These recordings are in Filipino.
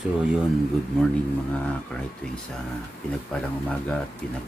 So yun, good morning mga right wing sa pinagpalang umaga at pinag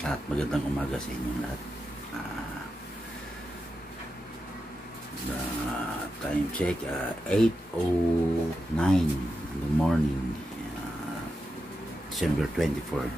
at magandang umaga sa inyong lahat. Ah, the time check uh, 8.09 in the morning uh, December 24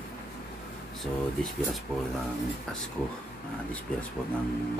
so dispiras po ng Pasko uh, dispiras po ng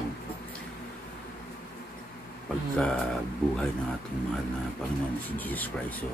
pagkabuhay ng ating mahal na Panginoon si Jesus Christ. So,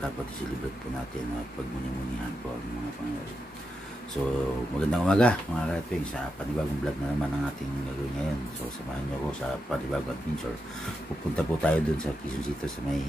dapat i-celebrate po natin at pagmuni-munihan po ang mga Panginoon. So, magandang umaga mga katwing sa panibagong vlog na naman ang ating gagawin ngayon. So, samahan niyo ako sa panibagong adventure. Pupunta po tayo dun sa Quezon City sa may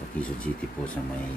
sa Quezon City po sa may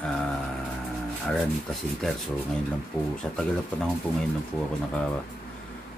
uh, Aranita Center. So, ngayon lang po, sa tagal na panahon po, ngayon lang po ako naka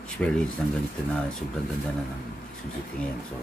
experience ng ganito na sobrang ganda na ng Quezon City ngayon. So,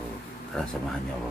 tara, samahan niyo ako.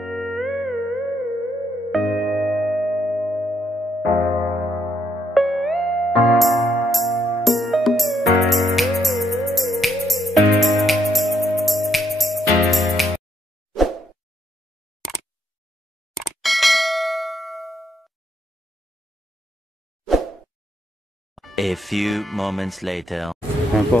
A few moments later. Ayan po.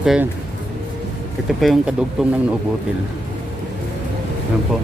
Okay. Ito pa yung kadugtong ng Novotel. Ayan po.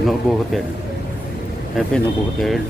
Novo Hotel. Yung Novo Hotel.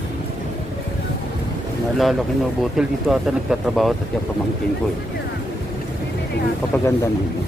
Naalala ko Novo Hotel. Dito ata nagtatrabaho at yung pamangkin ko eh. Kapaganda nito.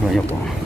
So, ayan po.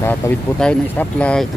Tatawid po tayo ng stoplight.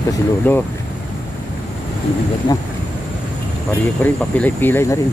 Ito si Lolo. Ibigat na. Pariyo pa rin, papilay-pilay na rin.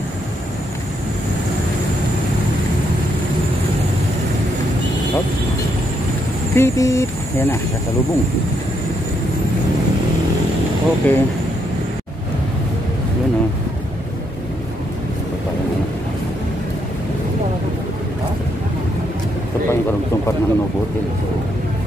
Hop. Titip. Ayan na, sasalubong. Okay. Yun o. Rin. Ito pa yung karugtong part ng Novotel. So,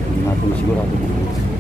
hindi natin masigurado. Dito.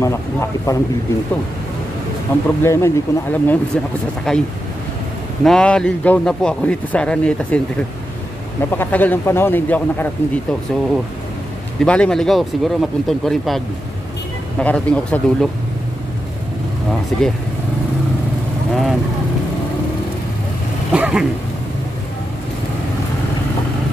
malaki-laki palang building to. Ang problema hindi ko na alam ngayon kung saan ako sasakay. Naligaw na po ako dito sa Araneta Center. Napakatagal ng panahon na hindi ako nakarating dito. So di bali maligaw. Siguro matunton ko rin pag nakarating ako sa dulo. Ah, sige. Yan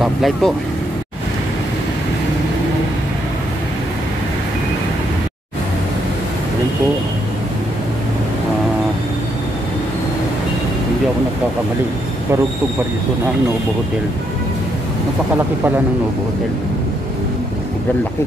stoplight po Yan po. Ah, hindi ako nagkakamali. Karugtong pa rito ng Novo Hotel. Napakalaki pala ng Novo Hotel. Sobrang laki.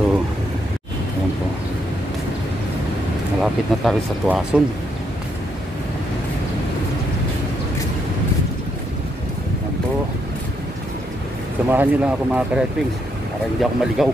So, yan po. Malapit na tayo sa Tuason. Yan po. Samahan nyo lang ako mga karepings para hindi ako maligaw.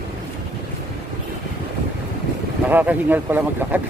Nakakahingal pala maglakad.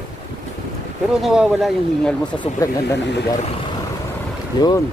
Pero nawawala yung hingal mo sa sobrang ganda ng lugar. Yun.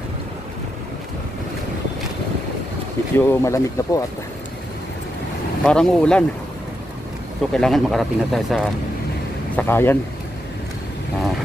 Medyo malamig na po at parang uulan. So kailangan makarating na tayo sa sakayan. Ah,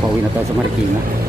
pauwi na tayo sa Marikina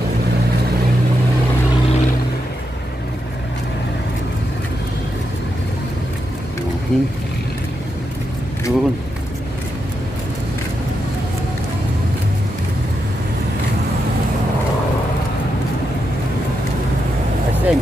okay yun SM.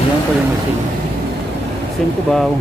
Ayan po yung machine. SM Cubao.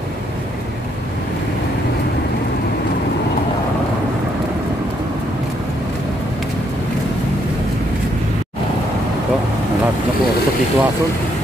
Ito, malapit na po ako sa Pitwason.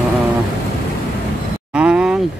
Ah, ang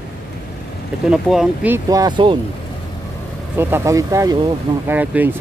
ito na po ang Pitwason. So tatawid tayo mga karatwings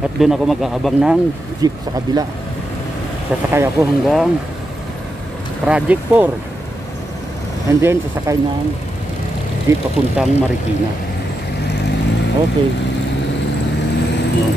at doon ako mag-aabang ng jeep sa kabila. Sasakay ako hanggang project 4 and then sasakay ng jeep papuntang Marikina. Okay. Yun.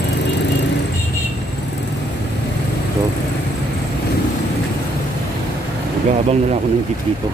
So Mag-aabang na lang ako ng jeep dito.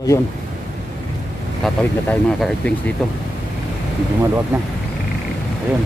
So. Tatawid na tayo mga ka-wings dito. Medyo maluwag na. Ayun.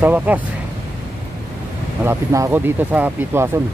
Sa wakas. Malapit na ako dito sa Pitwason.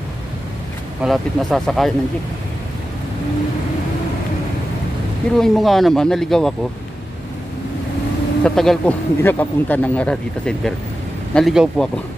Malapit na sasakayan ng jeep. Piruin mo nga naman, naligaw ako. Sa tagal ko, hindi nakapunta ng Aradita Center. Naligaw po ako.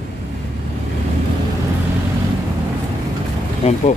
Yan po.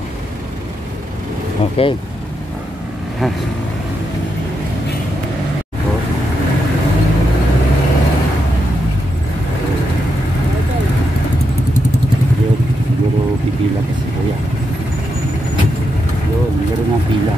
Okay. Ha. Pipila pa si Kuya. Yun, meron nga pila.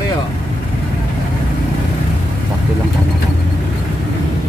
Leo. Sakto lang tama lang.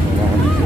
Wala kami so...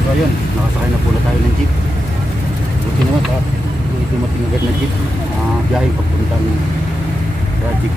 So ayun, nakasakay na pula tayo ng jeep. Buti naman sa may dumating agad na jeep. Uh, biyahe papuntang Project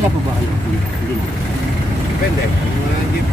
4. Mas may pila pa ba kayo? Hindi, na. Depende. Yung mga jeep,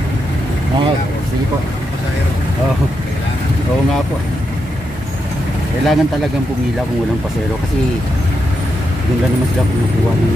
sige po. pasahero, Oo. kailangan. Oo nga po. Kailangan talagang pumila kung walang pasero kasi doon lang naman sila kumukuha ng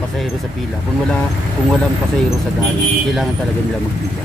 pasahero sa pila. Kung wala kung walang pasahero sa daan, kailangan talaga nila magpila.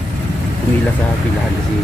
Pumila sa pilahan kasi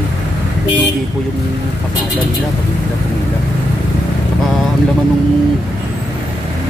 lugi po yung pasada nila pag hindi sila pumila. Saka ang laman ng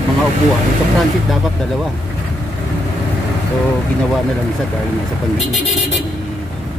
mga upuan sa transit dapat dalawa. So ginawa na lang isa dahil nasa pandemic.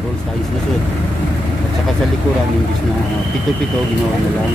Rules tayo sinusunod. At saka sa likuran, imbis na pito-pito, ginawa na lang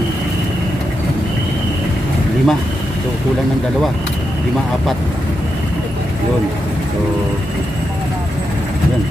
lima. So, kulang ng dalawa. Lima, apat. Yun. So, yan.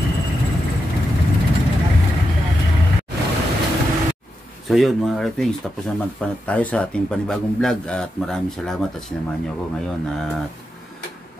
So yun mga ratings, tapos naman tayo sa ating panibagong vlog at maraming salamat at sinamahan niyo ako ngayon at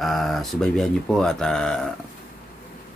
uh, subaybayan niyo po at ah,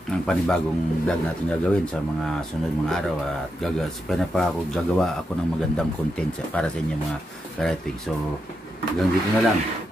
ang panibagong vlog natin gagawin sa mga sunod mga araw at gaga, pa ako gagawa ako ng magandang content para sa inyo mga karating. So hanggang dito na lang.